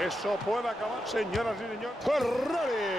Eso puede acabar, señoras y señores. Ferrari.